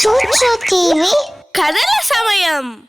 చూచు టీవీ కథల సమయం.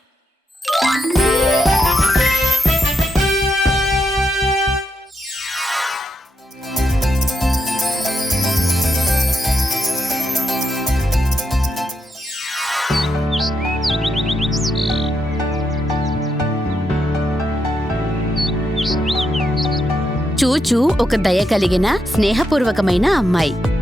చూచూ ఒక దయ కలిగిన స్నేహపూర్వకమైన అమ్మాయి.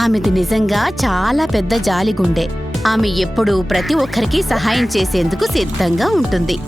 ఆమెది నిజంగా చాలా పెద్ద జాలిగుండె. ఆమె ఎప్పుడూ ప్రతి ఒక్కరికి సహాయం చేసేందుకు సిద్ధంగా ఉంటుంది.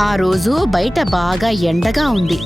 ఆ రోజు బయట బాగా ఎండగా ఉంది.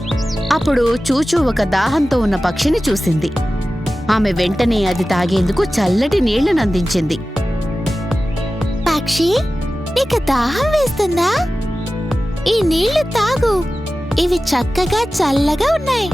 అప్పుడు చూచూ ఒక దాహంతో ఉన్న పక్షిని చూసింది. ఆమె వెంటనే అది తాగేందుకు చల్లటి నీళ్ళను అందించింది. పక్షి నీకు దాహం వేస్తుందా? ఈ నీళ్ళు తాగు. ఇవి చక్కగా చల్లగా ఉన్నాయి.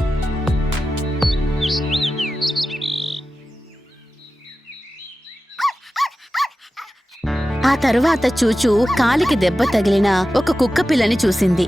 ఆ తరువాత చూచూ కాలికి దెబ్బ తగిలిన ఒక కుక్క పిల్లని చూసింది.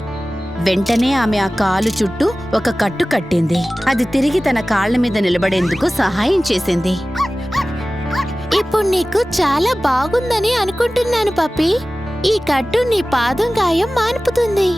వెంటనే ఆమె ఆ కాలు చుట్టూ ఒక కట్టు కట్టింది. అది తిరిగి తన కాళ్ళ మీద నిలబడేందుకు సహాయం చేసింది. ఇప్పుడు నీకు చాలా బాగుందని అనుకుంటున్నాను పప్పి. ఈ కట్టు నీ పాదం గాయం మాన్పుతుంది.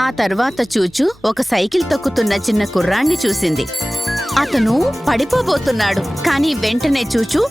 ఆ తర్వాత చూచూ ఒక సైకిల్ తొక్కుతున్న చిన్న కుర్రాణ్ణి చూసింది. అతను పడిపోబోతున్నాడు. కానీ వెంటనే చూచూ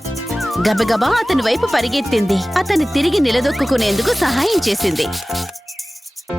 గబగబా అతని వైపు పరిగెత్తింది. అతన్ని తిరిగి నిలదొక్కునేందుకు సహాయం చేసింది.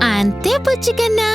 అంతే పుచ్చికన్నా.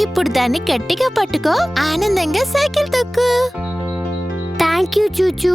ఇప్పుడు దాన్ని గట్టిగా పట్టుకో ఆనందంగా సైకిల్ తొక్కు. థ్యాంక్ యూ చూచూ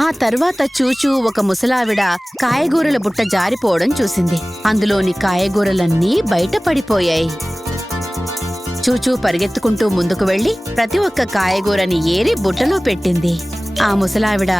ఆ తర్వాత చూచూ ఒక ముసలావిడ కాయగూరల బుట్ట జారిపోవడం చూసింది. అందులోని కాయగూరలన్నీ బయట పడిపోయాయి. చూచూ పరిగెత్తుకుంటూ ముందుకు వెళ్ళి ప్రతి ఒక్క కాయగూరని ఏరి బుట్టలో పెట్టింది. ఆ ముసలావిడ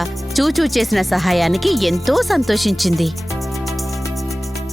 చూచూ చేసిన సహాయానికి ఎంతో సంతోషించింది.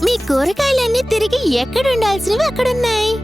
మీ కూరగాయలన్నీ తిరిగి ఎక్కడుండాల్సినవి అక్కడున్నాయి.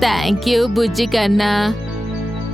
థ్యాంక్ యూ బుజ్జి కన్నా.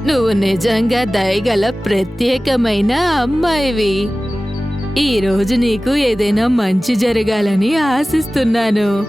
నువ్వు నిజంగా దయగల ప్రత్యేకమైన అమ్మాయివి. ఈ రోజు నీకు ఏదైనా మంచి జరగాలని ఆశిస్తున్నాను.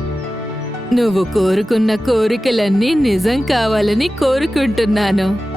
నువ్వు కోరుకున్న కోరికలన్నీ నిజం కావాలని కోరుకుంటున్నాను.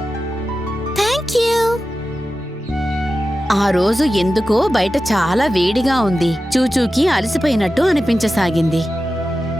ఆ రోజు ఎందుకో బయట చాలా వేడిగా ఉంది. చూచూకి అలసిపోయినట్టు అనిపించసాగింది.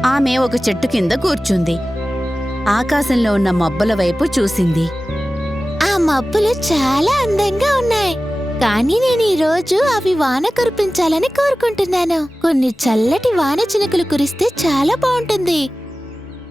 ఆమె ఒక చెట్టు కింద కూర్చుంది. ఆకాశంలో ఉన్న మబ్బుల వైపు చూసింది. ఆ మబ్బులు చాలా అందంగా ఉన్నాయి. కానీ నేను ఈ రోజు అవి వాన కురిపించాలని కోరుకుంటున్నాను. కొన్ని చల్లటి వాన చినుకులు కురిస్తే చాలా బాగుంటుంది.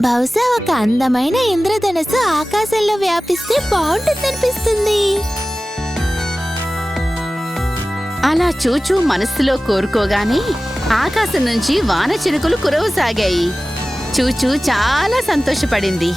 బహుశా ఒక అందమైన ఇంద్రధనస్సు ఆకాశంలో వ్యాపిస్తే బాగుంటుందనిపిస్తుంది. అలా చూచూ మనస్సులో కోరుకోగానే ఆకాశం నుంచి వాన చినుకులు కురవసాగాయి చూచూ చాలా సంతోషపడింది!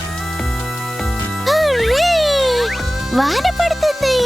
వాన పడుతుంది.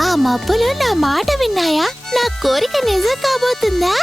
ఆ మబ్బులు నా మాట విన్నాయా? నా కోరిక నిజం కాబోతుందా?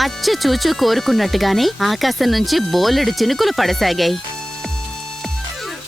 అచ్చు చూచూ కోరుకున్నట్టుగానే ఆకాశం నుంచి బోలెడు చినుకులు పడసాగాయి.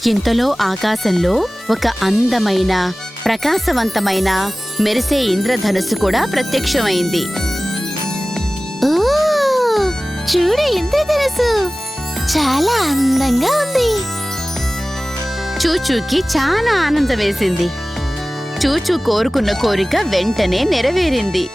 ఇంతలో ఆకాశంలో ఒక అందమైన ప్రకాశవంతమైన మెరిసే ఇంద్రధనుస్సు కూడా ప్రత్యక్షమైంది. చూడు ఇంద్రధనస్సు. చాలా అందంగా ఉంది. చూచూకి చాలా ఆనందం వేసింది. చూచూ కోరుకున్న కోరిక వెంటనే నెరవేరింది.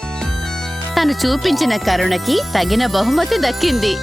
తను చూపించిన కరుణకి తగిన బహుమతి దక్కింది.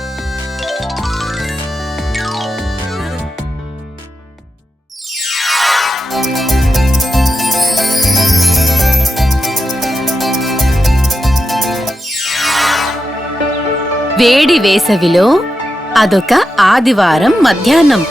వేడి వేసవిలో అదొక ఆదివారం మధ్యాహ్నం.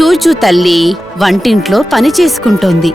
చూచూ తల్లి వంటింట్లో పని చేసుకుంటోంది.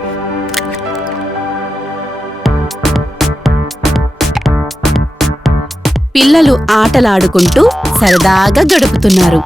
పిల్లలు ఆటలాడుకుంటూ సరదాగా గడుపుతున్నారు.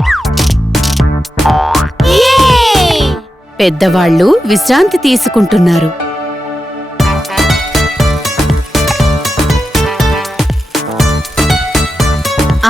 పెద్దవాళ్ళు విశ్రాంతి తీసుకుంటున్నారు.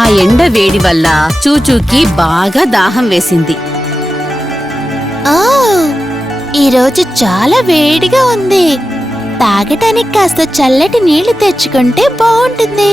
ఎండ వేడి వల్ల చూచూకి బాగా దాహం వేసింది. ఈరోజు చాలా వేడిగా ఉంది. తాగటానికి కాస్త చల్లటి నీళ్ళు తెచ్చుకుంటే బాగుంటుంది.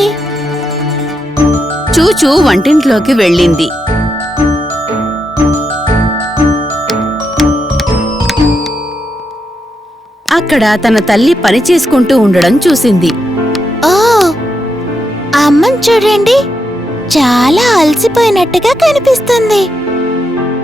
చూచూ వంటింట్లోకి వెళ్ళింది. అక్కడ తన తల్లి పని చేసుకుంటూ ఉండడం చూసింది. ఓ అమ్మని చూడండి. చాలా అలసిపోయినట్టుగా కనిపిస్తుంది.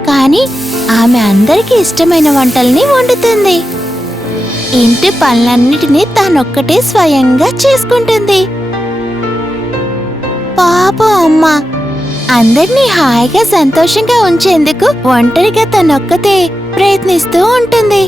కానీ ఆమె అందరికీ ఇష్టమైన వంటల్ని వండుతుంది. ఇంటి పనులన్నిటినీ తానొక్కటే స్వయంగా చేసుకుంటుంది. పాపం అమ్మ అందరినీ హాయిగా సంతోషంగా ఉంచేందుకు ఒంటరిగా తనొక్కతే ప్రయత్నిస్తూ ఉంటుంది.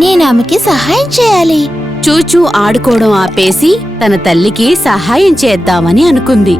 నేను ఆమెకి సహాయం చేయాలి. చూచూ ఆడుకోవడం ఆపేసి తన తల్లికి సహాయం చేద్దామని అనుకుంది.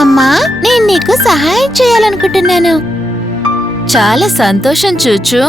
అమ్మా నేను నీకు సహాయం చేయాలనుకుంటున్నాను. చాలా సంతోషం చూచు.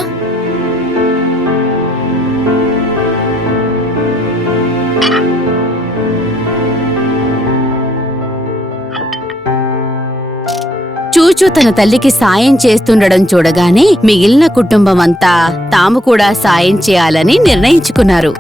చూచూ తన తల్లికి సాయం చేస్తుండడం చూడగానే మిగిలిన కుటుంబం అంతా తాము కూడా సాయం చేయాలని నిర్ణయించుకున్నారు.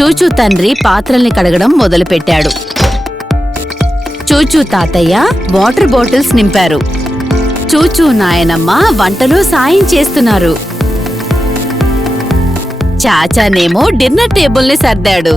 చూచూ తండ్రి పాత్రల్ని కడగడం మొదలుపెట్టాడు. చూచూ తాతయ్య వాటర్ బాటిల్స్ నింపారు. చూచూ నాయనమ్మ వంటలో సాయం చేస్తున్నారు. చాచానేమో డిన్నర్ టేబుల్ని సర్దాడు.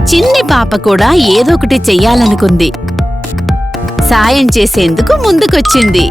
చిన్ని పాప కూడా ఏదొకటి చెయ్యాలనుకుంది. సాయం చేసేందుకు ముందుకొచ్చింది.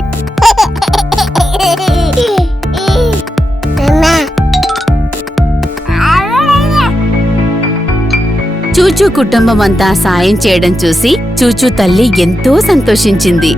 చూచూ కుటుంబం అంతా సాయం చేయడం చూసి చూచూ తల్లి ఎంతో సంతోషించింది.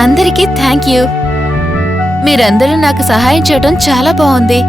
అందరికీ థ్యాంక్ యూ. మీరందరూ నాకు సహాయం చేయడం చాలా బాగుంది.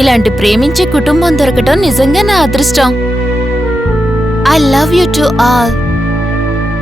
ఇలాంటి ప్రేమించే కుటుంబం దొరకటం నిజంగా నా అదృష్టం. I love you to all.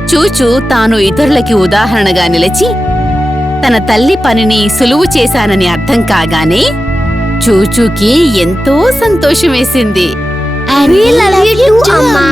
చూచూ తాను ఇతరులకి ఉదాహరణగా నిలిచి తన తల్లి పనిని సులువు చేశానని అర్థం కాగానే చూచూకి ఎంతో సంతోషం వేసింది And we love you too, అమ్మా.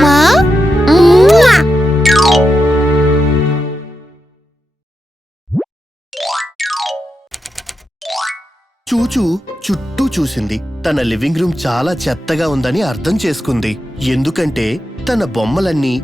చూచూ చుట్టూ చూసింది. తన లివింగ్ రూమ్ చాలా చెత్తగా ఉందని అర్థం చేసుకుంది. ఎందుకంటే తన బొమ్మలన్నీ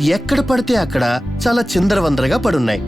ఎక్కడ పడితే అక్కడ చాలా చిందరవందరగా పడున్నాయి.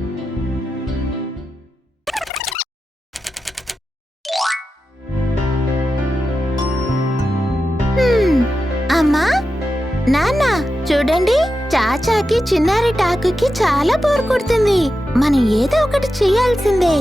చూడండి చాచాకి చిన్నారి టాకుకి చాలా బోర్ కొడుతుంది. మనం ఏదో ఒకటి చేయాల్సిందే.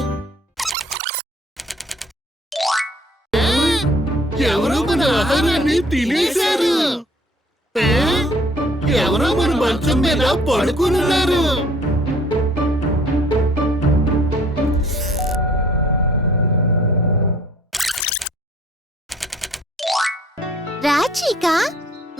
ఎవరో మన ఆహారాన్ని తినేశారు. ఎవరో మన మంచం మీద పడుకున్నారు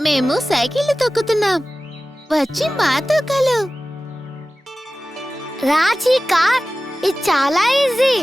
మేము సైకిల్ తొక్కుతున్నాం. వచ్చి మాతో కలు. రాచిక ఇది చాలా ఈజీ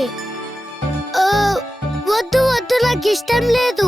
వద్దు వద్దు నాకు ఇష్టం లేదు.